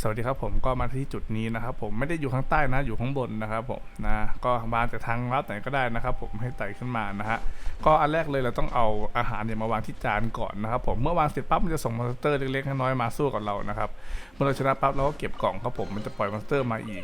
สวัสดีครับผมก็มาที่จุดนี้นะครับ ผมไม่ได้อยู่ข้างใต้นะอยู่ข้างบนนะครับผมนะก็มาจากทางลัดไหนก็ได้นะครับ ผมให้ไต่ขึ้นมานะฮะก็อันแรกเลยเราต้องเอาอาหารเนี่ยมาวางที่จานก่อนนะครับ ผมเมื่อวางเสร็จปั๊บมันจะส่งมอนสเตอร์เล็กๆน้อยๆมาสู้กับเรานะครับเมื่อเราชนะปั๊บเราก็เก็บกล่องครับผมมันจะปล่อยมอนสเตอร์มาอีก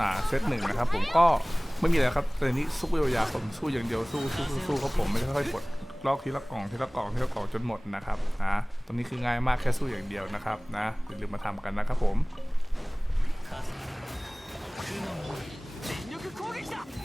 อ่าเซตหนึ่งนะครับ ผมก็ไม่มีอะไรครับแต่นี้สู้ยาวๆผมสู้อย่างเดียวสู้สู้สู้ครับผมไม่ค่อยๆกด ลอกทีละกล่องทีละกล่องทีละกล่องจนหมดนะครับนะตรงนี้คือง่ายมากแค่สู้อย่างเดียวนะครับนะอย่าลืมมาทำกันนะครับผม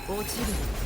落ちる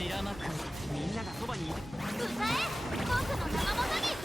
散らまくみんながそばにいて歌え僕の。名元に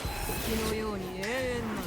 月のように永遠な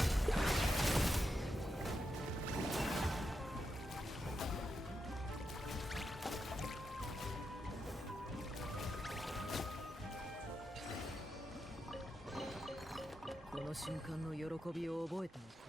この瞬間の喜びを覚えておこ